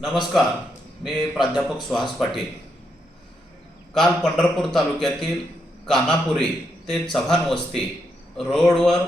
नमस्कार मी प्राध्यापक सुहास पाटील. काल पंढरपूर तालुक्यातील कानापुरी ते चव्हाण वस्ती रोडवर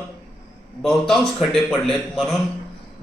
बहुतांश खड्डे पडलेत म्हणून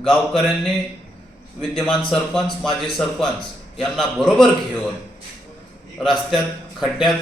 गावकऱ्यांनी विद्यमान सरपंच माजी सरपंच यांना बरोबर घेऊन रस्त्यात खड्ड्यात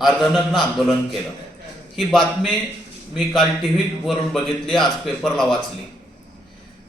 अर्धनग्न आंदोलन केलं. ही बातमी मी काल टी व्हीवरून बघितली आज पेपरला वाचली.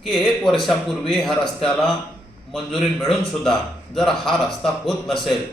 की एक वर्षापूर्वी ह्या रस्त्याला मंजुरी मिळून सुद्धा जर हा रस्ता होत नसेल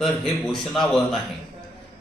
तर हे भूषणावहन आहे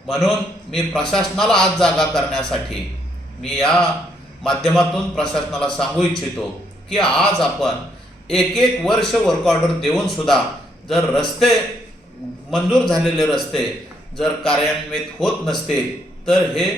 म्हणून मी प्रशासनाला आज जागा करण्यासाठी मी या माध्यमातून प्रशासनाला सांगू इच्छितो की आज आपण एक एक वर्ष वर्क ऑर्डर देऊन सुद्धा जर रस्ते मंजूर झालेले रस्ते जर कार्यान्वित होत नसतील तर हे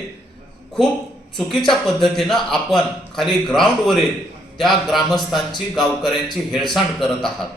खूप चुकीच्या पद्धतीनं आपण खाली ग्राउंडवरील त्या ग्रामस्थांची गावकऱ्यांची हेळसांड करत आहात.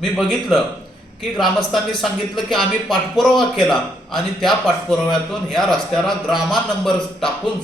मी बघितलं की ग्रामस्थांनी सांगितलं की आम्ही पाठपुरावा केला आणि त्या पाठपुराव्यातून ह्या रस्त्याला ग्रामा नंबर टाकून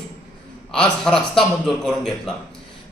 आज हा रस्ता मंजूर करून घेतला.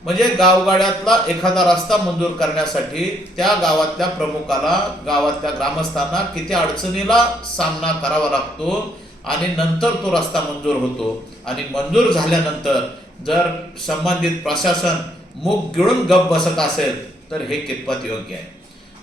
म्हणजे गावगाड्यातला एखादा रस्ता मंजूर करण्यासाठी त्या गावातल्या प्रमुखाला गावातल्या ग्रामस्थांना किती अडचणीला सामना करावा लागतो आणि नंतर तो रस्ता मंजूर होतो. आणि मंजूर झाल्यानंतर जर संबंधित प्रशासन मुख गिळून गप बसत असेल तर हे कितपत योग्य आहे?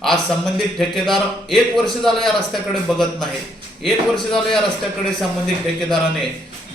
आज संबंधित ठेकेदार एक वर्ष झालं या रस्त्याकडे बघत नाही. एक वर्ष झालं या रस्त्याकडे संबंधित ठेकेदाराने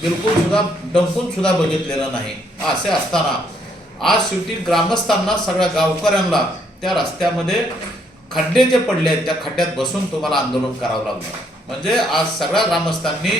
बिलकुल सुद्धा डंकून सुद्धा बघितलेलं नाही. असे असताना आज शेवटी ग्रामस्थांना सगळ्या गावकऱ्यांना त्या रस्त्यामध्ये खड्डे जे पडले आहेत त्या खड्ड्यात बसून तुम्हाला आंदोलन करावं लागलं. म्हणजे आज सगळ्या ग्रामस्थांनी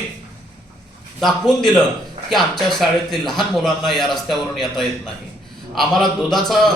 दाखवून दिलं की आमच्या शाळेतील लहान मुलांना या रस्त्यावरून येता येत नाही. आम्हाला दुधाचा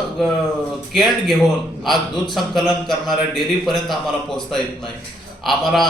केंड घेऊन आज दूध संकलन करणाऱ्या डेअरीपर्यंत आम्हाला पोहोचता येत नाही. आम्हाला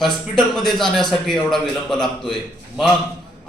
हॉस्पिटलमध्ये जाण्यासाठी एवढा विलंब लागतोय. मग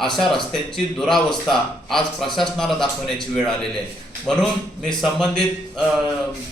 अशा रस्त्यांची दुरावस्था आज प्रशासनाला दाखवण्याची वेळ आलेली आहे. म्हणून मी संबंधित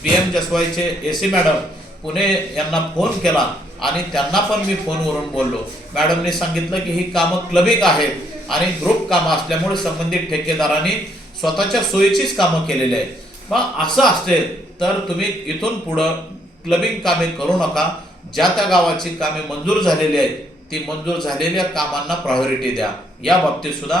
पी एम जसवाईचे ए सी मॅडम पुणे यांना फोन केला आणि त्यांना पण मी फोनवरून बोललो. मॅडमने सांगितलं की ही कामं क्लबिक आहेत आणि ग्रुप कामं असल्यामुळे संबंधित ठेकेदारांनी स्वतःच्या सोयीचीच कामं केलेली आहेत. मग असं असेल तर तुम्ही इथून पुढं क्लबिंग कामे करू नका. ज्या त्या गावाची कामे मंजूर झालेली आहेत ती मंजूर झालेल्या कामांना प्रायोरिटी द्या. या बाबतीत सुद्धा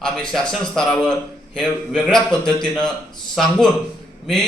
आम्ही शासन स्तरावर हे वेगळ्या पद्धतीनं सांगून मी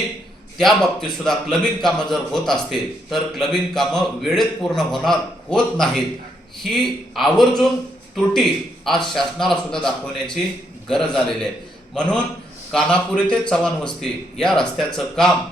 त्या बाबतीत सुद्धा क्लबिंग कामं जर होत असतील तर क्लबिंग कामं वेळेत पूर्ण होणार होत नाहीत. ही आवर्जून त्रुटी आज शासनाला सुद्धा दाखवण्याची गरज आलेली आहे. म्हणून कानापुरे ते चव्हाण वस्ती. या रस्त्याचं काम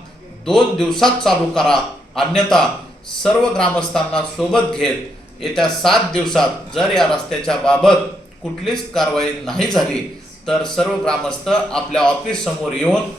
दोन दिवसात चालू करा. अन्यथा सर्व ग्रामस्थांना सोबत घेत येत्या सात दिवसात जर या रस्त्याच्या बाबत कुठलीच कारवाई नाही झाली तर सर्व ग्रामस्थ आपल्या ऑफिस समोर येऊन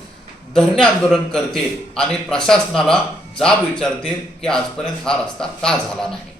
धरणे आंदोलन करतील आणि प्रशासनाला जाब विचारतील की आजपर्यंत हा रस्ता का झाला नाही.